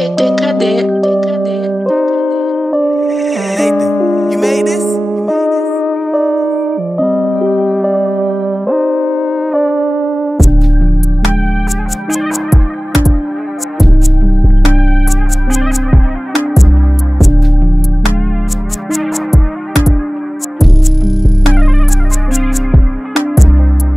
TTKD